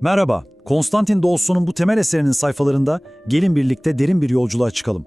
Merhaba, Konstantin Dolsto'nun bu temel eserinin sayfalarında gelin birlikte derin bir yolculuğa çıkalım.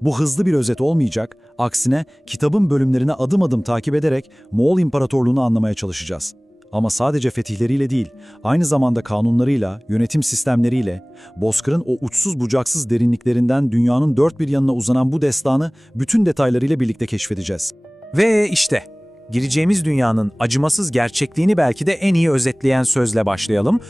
Bu hızlı bir özet olmayacak, aksine kitabın bölümlerini adım adım takip ederek Moğol İmparatorluğunu anlamaya çalışacağız. Ama sadece fetihleriyle değil, aynı zamanda kanunlarıyla, yönetim sistemleriyle, Bozkır'ın o uçsuz bucaksız derinliklerinden dünyanın dört bir yanına uzanan bu destanı bütün detaylarıyla birlikte keşfedeceğiz. Ve işte, gireceğimiz dünyanın acımasız gerçekliğini belki de en iyi özetleyen sözle başlayalım.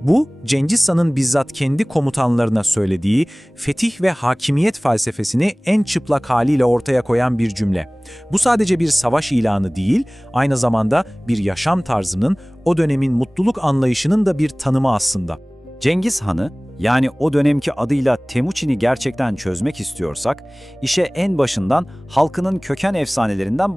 Bu, Cengiz Han'ın bizzat kendi komutanlarına söylediği fetih ve hakimiyet felsefesini en çıplak haliyle ortaya koyan bir cümle. Bu sadece bir savaş ilanı değil, aynı zamanda bir yaşam tarzının, o dönemin mutluluk anlayışının da bir tanımı aslında. Cengiz Han'ı, yani o dönemki adıyla Temuçin'i gerçekten çözmek istiyorsak, işe en başından halkının köken efsanelerinden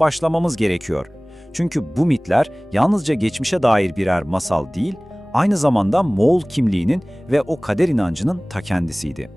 başlamamız gerekiyor. Çünkü bu mitler yalnızca geçmişe dair birer masal değil, aynı zamanda Moğol kimliğinin ve o kader inancının ta kendisiydi.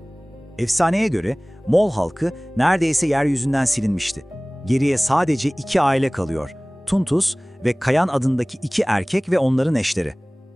Efsaneye göre Moğol halkı neredeyse yeryüzünden silinmişti. Geriye sadece iki aile kalıyor. Tuntus ve Kayan adındaki iki erkek ve onların eşleri.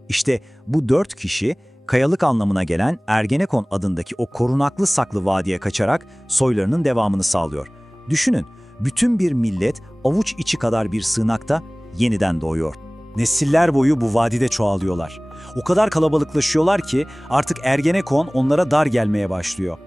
İşte bu dört kişi kayalık anlamına gelen Ergenekon adındaki o korunaklı saklı vadiye kaçarak soylarının devamını sağlıyor. Düşünün, bütün bir millet avuç içi kadar bir sığınakta yeniden doğuyor. Nesiller boyu bu vadide çoğalıyorlar. O kadar kalabalıklaşıyorlar ki artık Ergenekon onlara dar gelmeye başlıyor.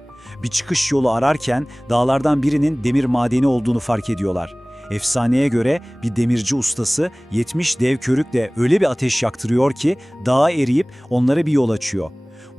Bir çıkış yolu ararken dağlardan birinin demir madeni olduğunu fark ediyorlar. Efsaneye göre bir demirci ustası 70 dev körükle öyle bir ateş yaktırıyor ki dağa eriyip onlara bir yol açıyor.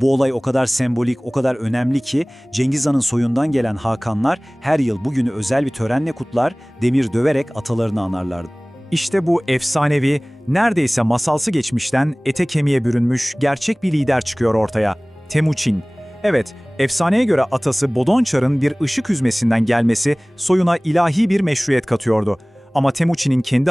Bu olay o kadar sembolik, o kadar önemli ki Cengiz Han'ın soyundan gelen Hakanlar her yıl bugünü özel bir törenle kutlar, demir döverek atalarını anarlardı. İşte bu efsanevi, neredeyse masalsı geçmişten ete kemiğe bürünmüş gerçek bir lider çıkıyor ortaya. Temuçin. Evet, efsaneye göre atası Bodonçar'ın bir ışık hüzmesinden gelmesi soyuna ilahi bir meşruiyet katıyordu. Ama Temuçin'in kendi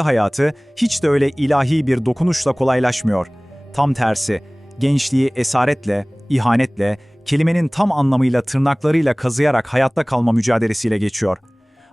hayatı hiç de öyle ilahi bir dokunuşla kolaylaşmıyor. Tam tersi, gençliği esaretle, ihanetle, kelimenin tam anlamıyla tırnaklarıyla kazıyarak hayatta kalma mücadelesiyle geçiyor.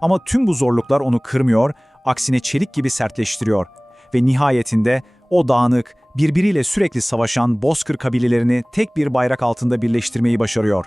Ama tüm bu zorluklar onu kırmıyor, aksine çelik gibi sertleştiriyor. Ve nihayetinde o dağınık, birbiriyle sürekli savaşan Bozkır kabilelerini tek bir bayrak altında birleştirmeyi başarıyor.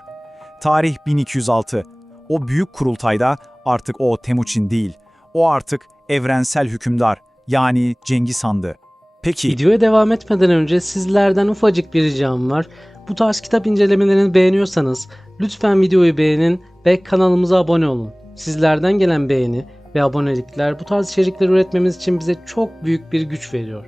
Tarih 1206. O büyük kurultayda artık o Temuçin değil, o artık evrensel hükümdar, yani Cengiz Han'dı. Peki Videoya devam etmeden önce sizlerden ufacık bir ricam var. Bu tarz kitap incelemelerini beğeniyorsanız lütfen videoyu beğenin ve kanalımıza abone olun. Sizlerden gelen beğeni ve abonelikler bu tarz içerikler üretmemiz için bize çok büyük bir güç veriyor.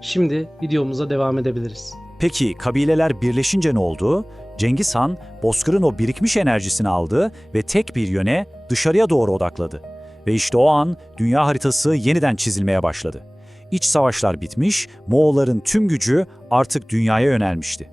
Şimdi videomuza devam edebiliriz. Peki kabileler birleşince ne oldu? Cengiz Han, Bozkır'ın o birikmiş enerjisini aldı ve tek bir yöne dışarıya doğru odakladı. Ve işte o an dünya haritası yeniden çizilmeye başladı. İç savaşlar bitmiş, Moğolların tüm gücü artık dünyaya yönelmişti.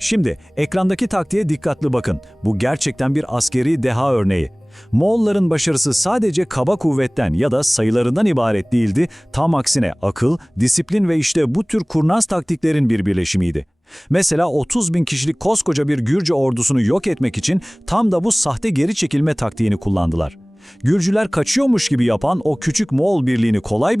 Şimdi ekrandaki taktiğe dikkatli bakın. Bu gerçekten bir askeri deha örneği. Moğolların başarısı sadece kaba kuvvetten ya da sayılarından ibaret değildi, tam aksine akıl, disiplin ve işte bu tür kurnaz taktiklerin bir birleşimiydi. Mesela 30 bin kişilik koskoca bir Gürcü ordusunu yok etmek için tam da bu sahte geri çekilme taktiğini kullandılar. Gürcüler kaçıyormuş gibi yapan o küçük Moğol birliğini kolay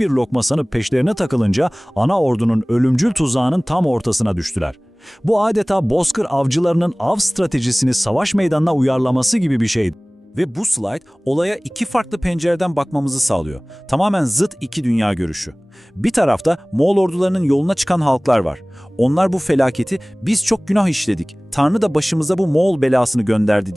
bir lokma sanıp peşlerine takılınca ana ordunun ölümcül tuzağının tam ortasına düştüler. Bu adeta bozkır avcılarının av stratejisini savaş meydanına uyarlaması gibi bir şeydi. Ve bu slide olaya iki farklı pencereden bakmamızı sağlıyor. Tamamen zıt iki dünya görüşü. Bir tarafta Moğol ordularının yoluna çıkan halklar var. Onlar bu felaketi biz çok günah işledik, Tanrı da başımıza bu Moğol belasını gönderdi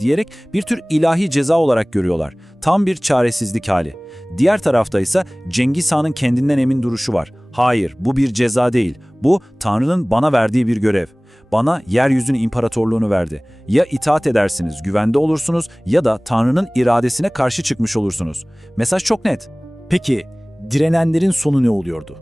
diyerek bir tür ilahi ceza olarak görüyorlar. Tam bir çaresizlik hali. Diğer tarafta ise Cengiz Han'ın kendinden emin duruşu var. Hayır, bu bir ceza değil. Bu Tanrı'nın bana verdiği bir görev. Bana yeryüzünün imparatorluğunu verdi. Ya itaat edersiniz, güvende olursunuz ya da Tanrı'nın iradesine karşı çıkmış olursunuz. Mesaj çok net. Peki, direnenlerin sonu ne oluyordu?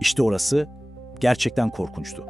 İşte orası gerçekten korkunçtu.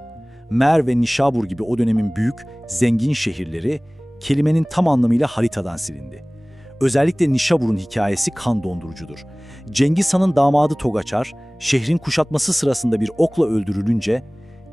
Mer ve Nişabur gibi o dönemin büyük, zengin şehirleri kelimenin tam anlamıyla haritadan silindi. Özellikle Nişabur'un hikayesi kan dondurucudur. Cengiz Han'ın damadı Togaçar, şehrin kuşatması sırasında bir okla öldürülünce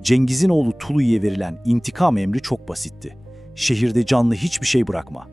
Cengiz'in oğlu Tulu'ya verilen intikam emri çok basitti. Şehirde canlı hiçbir şey bırakma.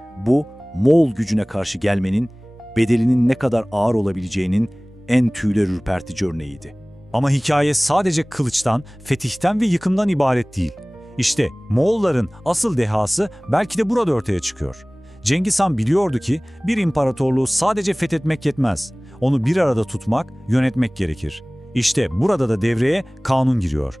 Bu, Moğol gücüne karşı gelmenin bedelinin ne kadar ağır olabileceğinin en tüyler ürpertici örneğiydi. Ama hikaye sadece kılıçtan, fetihten ve yıkımdan ibaret değil. İşte Moğolların asıl dehası belki de burada ortaya çıkıyor. Cengiz Han biliyordu ki bir imparatorluğu sadece fethetmek yetmez. Onu bir arada tutmak, yönetmek gerekir. İşte burada da devreye kanun giriyor.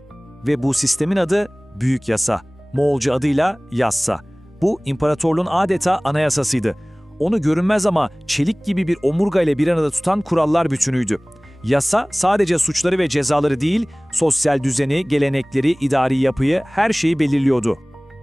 Ve bu sistemin adı Büyük Yasa. Moğolca adıyla Yassa. Bu imparatorluğun adeta anayasasıydı. Onu görünmez ama çelik gibi bir omurga ile bir arada tutan kurallar bütünüydü. Yasa sadece suçları ve cezaları değil, sosyal düzeni, gelenekleri, idari yapıyı, her şeyi belirliyordu.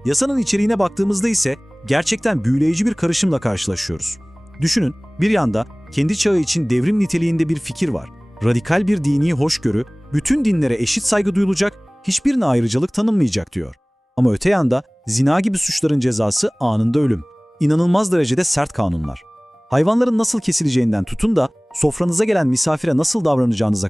Yasanın içeriğine baktığımızda ise gerçekten büyüleyici bir karışımla karşılaşıyoruz. Düşünün, bir yanda kendi çağı için devrim niteliğinde bir fikir var. Radikal bir dini hoşgörü, bütün dinlere eşit saygı duyulacak, hiçbirine ayrıcalık tanınmayacak diyor. Ama öte yanda zina gibi suçların cezası anında ölüm. İnanılmaz derecede sert kanunlar. Hayvanların nasıl kesileceğinden tutun da sofranıza gelen misafire nasıl davranacağınıza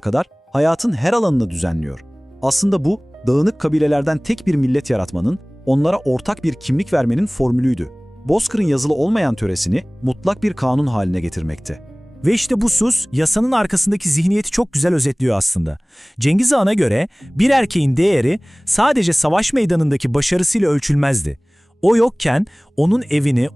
kadar hayatın her alanını düzenliyor. Aslında bu dağınık kabilelerden tek bir millet yaratmanın, onlara ortak bir kimlik vermenin formülüydü. Bozkır'ın yazılı olmayan töresini mutlak bir kanun haline getirmekte. Ve işte bu sus yasanın arkasındaki zihniyeti çok güzel özetliyor aslında. Cengiz Han'a göre bir erkeğin değeri sadece savaş meydanındaki başarısıyla ölçülmezdi. O yokken onun evini,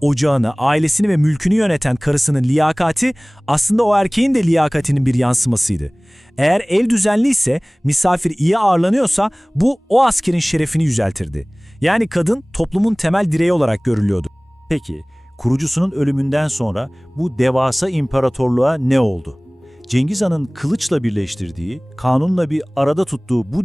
ocağını, ailesini ve mülkünü yöneten karısının liyakati aslında o erkeğin de liyakatinin bir yansımasıydı. Eğer el düzenliyse, misafir iyi ağırlanıyorsa bu o askerin şerefini yüceltirdi. Yani kadın toplumun temel direği olarak görülüyordu. Peki, kurucusunun ölümünden sonra bu devasa imparatorluğa ne oldu? Cengiz Han'ın kılıçla birleştirdiği, kanunla bir arada tuttuğu bu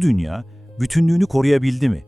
dünya bütünlüğünü koruyabildi mi?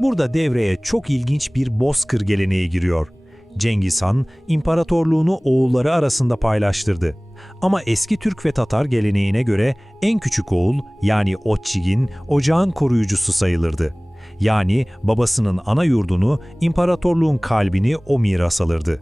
Burada devreye çok ilginç bir bozkır geleneği giriyor. Cengiz Han, imparatorluğunu oğulları arasında paylaştırdı. Ama eski Türk ve Tatar geleneğine göre en küçük oğul yani Otçigin ocağın koruyucusu sayılırdı. Yani babasının ana yurdunu, imparatorluğun kalbini o miras alırdı.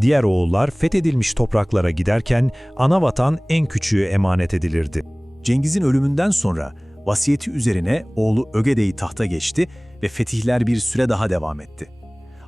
Diğer oğullar fethedilmiş topraklara giderken ana vatan en küçüğü emanet edilirdi. Cengiz'in ölümünden sonra vasiyeti üzerine oğlu Ögedey tahta geçti ve fetihler bir süre daha devam etti.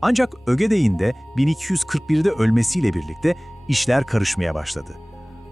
Ancak Ögedey'in de 1241'de ölmesiyle birlikte işler karışmaya başladı.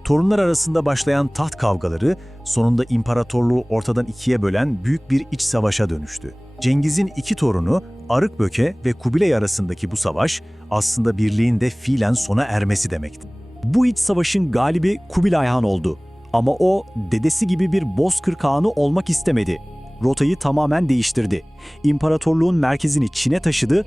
Torunlar arasında başlayan taht kavgaları sonunda imparatorluğu ortadan ikiye bölen büyük bir iç savaşa dönüştü. Cengiz'in iki torunu Arıkböke ve Kubilay arasındaki bu savaş aslında birliğin de fiilen sona ermesi demekti. Bu iç savaşın galibi Kubilay Han oldu. Ama o dedesi gibi bir Bozkır Kağan'ı olmak istemedi. Rotayı tamamen değiştirdi. İmparatorluğun merkezini Çin'e taşıdı,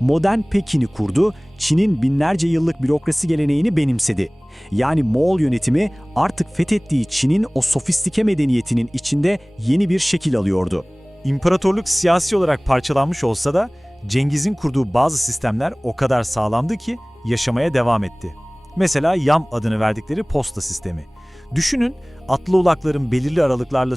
modern Pekin'i kurdu, Çin'in binlerce yıllık bürokrasi geleneğini benimsedi. Yani Moğol yönetimi artık fethettiği Çin'in o sofistike medeniyetinin içinde yeni bir şekil alıyordu. İmparatorluk siyasi olarak parçalanmış olsa da Cengiz'in kurduğu bazı sistemler o kadar sağlamdı ki yaşamaya devam etti. Mesela Yam adını verdikleri posta sistemi. Düşünün atlı ulakların belirli aralıklarla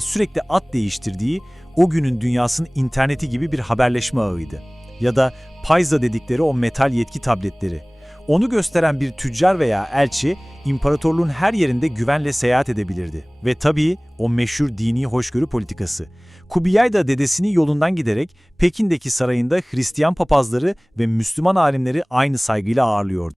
sürekli at değiştirdiği o günün dünyasının interneti gibi bir haberleşme ağıydı. Ya da Payza dedikleri o metal yetki tabletleri. Onu gösteren bir tüccar veya elçi imparatorluğun her yerinde güvenle seyahat edebilirdi. Ve tabii o meşhur dini hoşgörü politikası. Kubilay da dedesinin yolundan giderek Pekin'deki sarayında Hristiyan papazları ve Müslüman alimleri aynı saygıyla ağırlıyordu.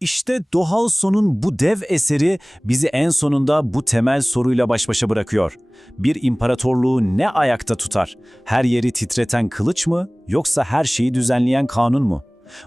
İşte doğal sonun bu dev eseri bizi en sonunda bu temel soruyla baş başa bırakıyor. Bir imparatorluğu ne ayakta tutar? Her yeri titreten kılıç mı yoksa her şeyi düzenleyen kanun mu?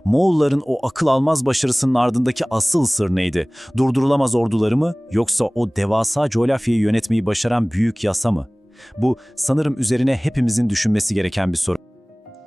Moğolların o akıl almaz başarısının ardındaki asıl sır neydi? Durdurulamaz orduları mı yoksa o devasa coğrafyayı yönetmeyi başaran büyük yasa mı? Bu sanırım üzerine hepimizin düşünmesi gereken bir soru.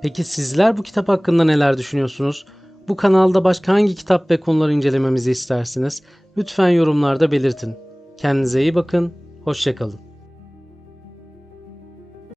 Peki sizler bu kitap hakkında neler düşünüyorsunuz? Bu kanalda başka hangi kitap ve konuları incelememizi istersiniz? Lütfen yorumlarda belirtin. Kendinize iyi bakın, hoşçakalın.